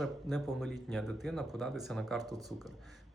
може неповнолітня дитина податися на карту цукор.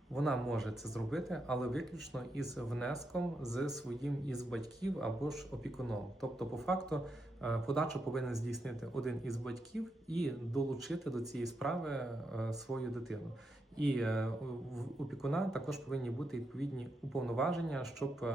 Вона може це зробити, але виключно із внеском з своїм із батьків або ж опікуном. Тобто, по факту, е, подачу повинен здійснити один із батьків і долучити до цієї справи е, свою дитину. І е, в опікуна також повинні бути відповідні уповноваження, щоб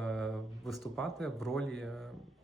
виступати в ролі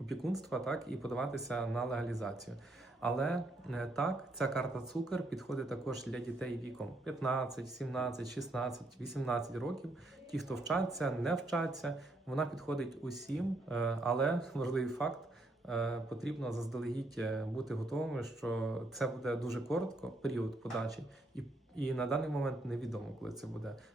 опікунства, так і подаватися на легалізацію. Але е, так, ця карта цукор підходить також для дітей віком 15, 17, 16, 18 років. Ті, хто вчаться, не вчаться, вона підходить усім, е, але важливий факт. е, Потрібно заздалегідь бути готовими, що це буде дуже коротко, період подачі, і, і на даний момент невідомо, коли це буде.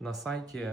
На сайті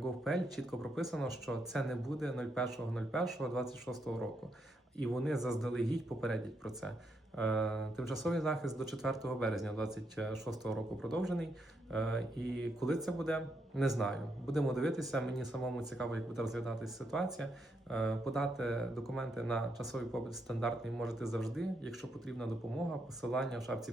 gov.pl чітко прописано, що це не буде 01.01.26 року, і вони заздалегідь попередять про це. Е, Тимчасовий захист до 4 березня 26 року продовжений. Е, І коли це буде, не знаю. Будемо дивитися. Мені самому цікаво, як буде розглядатися ситуація. Е, Подати документи на часовий побит стандартний можете завжди. Якщо потрібна допомога, посилання в шапці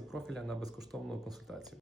профіля на безкоштовну консультацію.